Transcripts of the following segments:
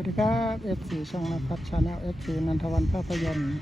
วัสดีครับเอฟซีช่องนภัสชาแนลเอฟซีนันทวันภาพยนตร์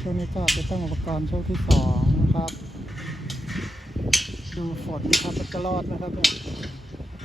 ช่วงนี้ก็จะต้องอุปกรณ์ช่วงที่สองนะครับ ดูฝนครับจะรอดนะครับเนี่ย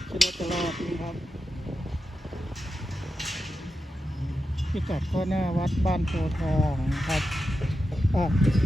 คิดว่าจะรอดนะครับพิกัดก็หน้าวัดบ้านโพทองนะครับอ่า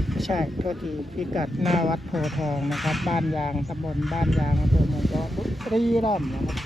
ไม่ใช่โทษทีพิกัดหน้าวัดโพทองนะครับ บ้านยางตำบลบ้านยางอำเภอเมืองจังหวัดบุรีรัมย์นะครับ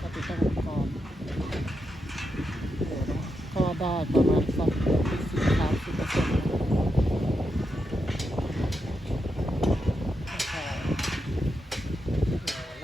ก็ติดตั้งอุปกรณ์ก็ ได้ประมาณสักสิบสามสิบเปอร์เซ็นต์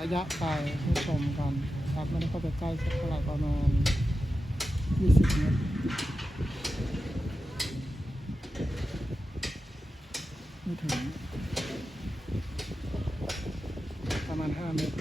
ระยะไปให้ชมกันครับไม่ได้เข้าไปใกล้สักเท่าไหร่ประมาณ20เมตรไม่ถึง ประมาณห้าเมตร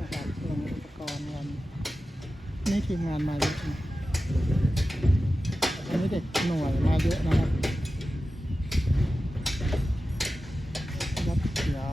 นะครับลงอุปกรณ์กัน นี่ทีมงานมาเยอะนะอันนี้เด็กหน่วยมาเยอะนะครับรถเขียว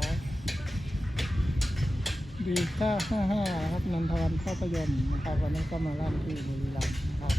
ดีค่าห้าห้าครับนันทวันภาพยนตร์นะครับวันนี้ก็มาลั่นที่บุรีรัมย์นะครับ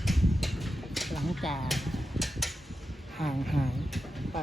หลังจากห่างหายไป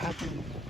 พักนึง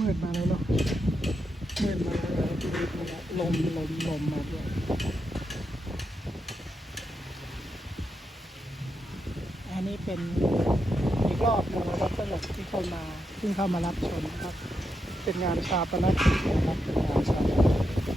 มืดมาแล้วเนาะมืดมาแล้วลมลมลมมาด้วยอันนี้เป็นอีกรอบหนึงนะครับสำหรับที่เข้ามาเพิ่งเข้ามารับชมนะครับ เป็นงานชาปนกิจนะครับเป็นงานชาปนกิจ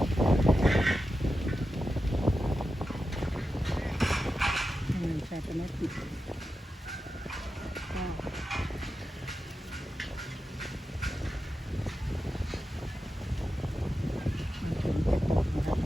งานชาปนกิจก็มาถึงก็ตกนะครับ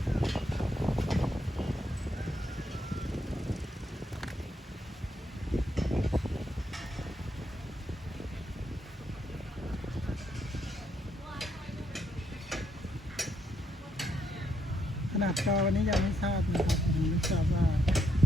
ข นาดจอวันนี้ยังไม่ทราบนะครับยังไม่ทราบว่า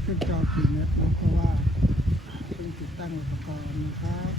ขึ้นจอกี่เมตรนะเพราะว่าเพิ่งติดตั้งอุปกรณ์นะครับ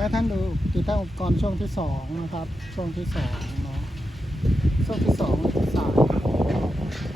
ถ้าท่านดูติดตั้งอุปกรณ์ช่วงที่สองนะครับ ช่วงที่สองเนาะช่วงที่สองที่สาม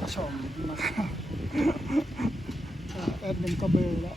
ก็ชมนะครับก็แอดมินก็เบลอร์แล้ว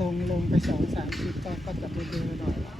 ลงลงไปสองสามคลิปก็ก็จะเบลอร์หน่อยละ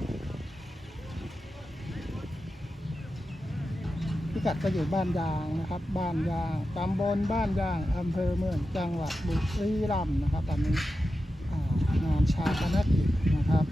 พิกัดก็อยู่บ้านยางนะครับ บ้านยางตำบลบ้านยางอำเภอเมืองจังหวัดบุรีรัมย์นะครับ ตอนนี้งานชาปนกิจนะครับ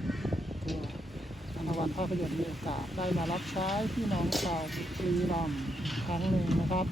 าพยนตร์มีโอกาสได้มารับใช้พี่น้องชาวบุรีรัมย์ครั้งหนึ่งนะครับ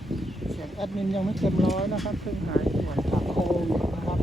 เสียงแอดมินยังไม่เต็มร้อยนะครับเพิ่งหายป่วยจากโควิดนะครับ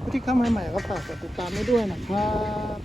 ผู้ที่เข้ามาใหม่ก็ฝากกดติดตามไว้ด้วยนะครับ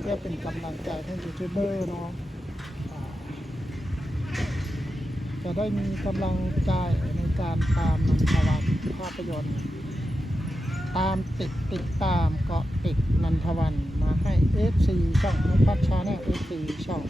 เพื่อเป็นกำลังใจให้ยูทูบเบอร์เนาะจะได้มีกำลังใจในการตามนันทวันภาพยนตร์ ตามติดติดตามเกาะติดนันทวันมาให้ FC ช่องนพัชชาแนล FC ช่อง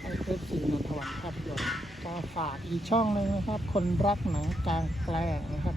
ให้ FC นันทวันภาพยนตร์ก็ฝากอีกช่องหนึ่งนะครับ คนรักหนังกลางแปลงนะครับ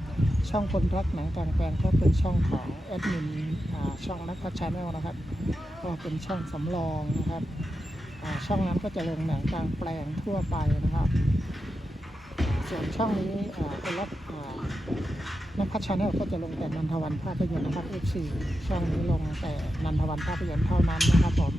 ช่องคนรักหนังกลางแปลงก็เป็นช่องของแอดมินช่องนักพัชชาแนลนะครับ ก็เป็นช่องสำรองนะครับช่องนั้นก็จะลงหนังกลางแปลงทั่วไปนะครับ ส่วนช่องนี้เป็นรักอ่านักพัฒนาแนลก็จะลงแต่นันทวันภาพยนตร์นะครับ F4 ช่องนี้ลงแต่นันทวันภาพยนตร์เท่านั้นนะครับผม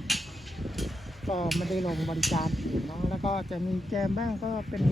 ก็ไม่ได้ลงบริการอื่นเนาะแล้วก็จะมีแจมบ้างก็เป็น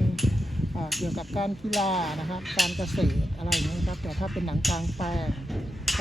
เกี่ยวกับการกีฬานะครับ การเกษตรอะไรอย่างนี้ครับแต่ถ้าเป็นหนังกลางแปลง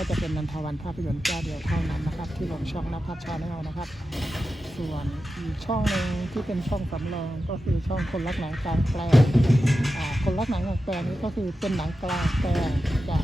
ก็จะเป็นนันทวันภาพยนตร์เจ้าเดียวเท่านั้นนะครับ ที่ลงช่องนภัชชาแนลนะครับ ส่วนอีกช่องหนึ่งที่เป็นช่องสำรองก็คือช่องคนรักหนังกลางแปลงคนรักหนังกลางแปลงนี้ก็คือเป็นหนังกลางแปลงจะ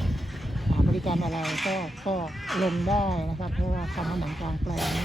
อ่าบริการอะไรก็ก็ลงได้นะครับ เพราะว่าคำว่าหนังกลางแปลงน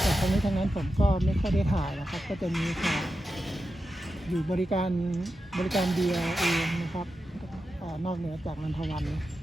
แต่ทั้งนี้ทั้งนั้นผมก็ไม่ค่อยได้ถ่ายนะครับ ก็จะมีถ่ายอยู่บริการบริการเดียวเองนะครับอนอกเหนือจากนันทวันนะ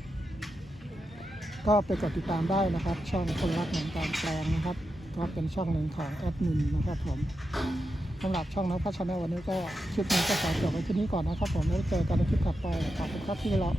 ก็ไปกดติดตามได้นะครับ ช่องคนรักหนังกลางแปลงนะครับ ก็เป็นช่องหนึ่งของแอดมินนะครับผมสำหรับช่องนักพัฒนาวันนี้ก็คลิปนี้ก็ขอจบไว้ที่นี้ก่อนนะครับ ผมแล้วเจอกันในคลิปถัดไปขอบคุณครับที่เรา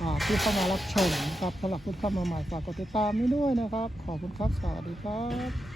อ่าที่เข้ามารับชมนะครับสำหรับผู้เข้ามาใหม่ฝากกดติดตามนี้ด้วยนะครับ ขอบคุณครับสวัสดีครับ